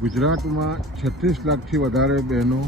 ગુજરાતમાં છત્રીસ લાખથી વધારે બહેનો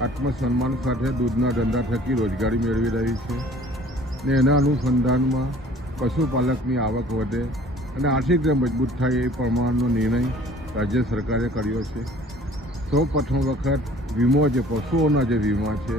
આત્મસન્માન સાથે દૂધના ધંધા થકી રોજગારી મેળવી રહી છે ને એના અનુસંધાનમાં પશુપાલકની આવક વધે અને આર્થિક રીતે મજબૂત થાય એ પ્રમાણનો નિર્ણય રાજ્ય સરકારે કર્યો છે. સૌ પ્રથમ વખત વીમો જે પશુઓના જે વીમા છે,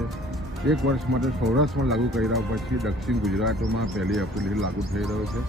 એક વર્ષ માટે સૌરાષ્ટ્રમાં લાગુ કર્યા પછી દક્ષિણ ગુજરાતમાં પહેલી એપ્રિલથી લાગુ થઈ રહ્યો છે.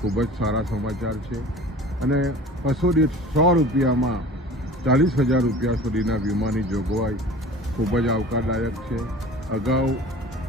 ખૂબ જ સારા સમાચાર છે અને પશુ દીઠ સો રૂપિયામાં ચાલીસ હજાર રૂપિયા સુધીના વીમાની જોગવાઈ ખૂબ જ આવકારદાયક છે. અગાઉ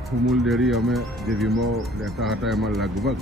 સુમૂલ ડેરી અમે જે વીમો લેતા હતા એમાં લગભગ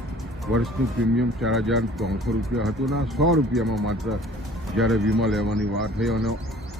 વર્ષનું પ્રીમિયમ ચાર હજાર ત્રણસો રૂપિયા હતું અને સો રૂપિયામાં માત્ર જ્યારે વીમા લેવાની વાત થઈ અને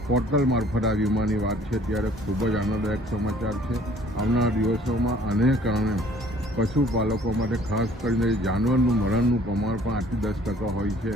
પોર્ટલ મારફત આ વીમાની વાત છે ત્યારે ખૂબ જ આનંદદાયક સમાચાર છે. આવનારા દિવસોમાં આને કારણે પશુપાલકો માટે ખાસ કરીને જાનવરનું મરણનું પ્રમાણ પણ આઠથી દસ ટકા હોય છે.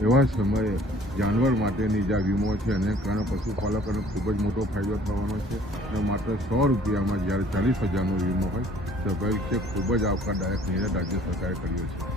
એવા સમયે જાનવર માટેની જે વીમો છે એને કારણે પશુપાલકોને ખૂબ જ મોટો ફાયદો થવાનો છે. અને માત્ર સો રૂપિયામાં જ્યારે ચાલીસ હજારનો વીમો હોય સ્વાભાવિક છે ખૂબ જ આવકારદાયક નિર્ણય રાજ્ય સરકારે કર્યો છે.